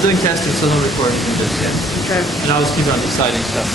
I'm doing testing, so no recording just yet. Okay. And I was keeping on deciding stuff.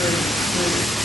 Very, very